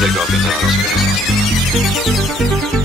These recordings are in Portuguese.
Take off your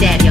criterio.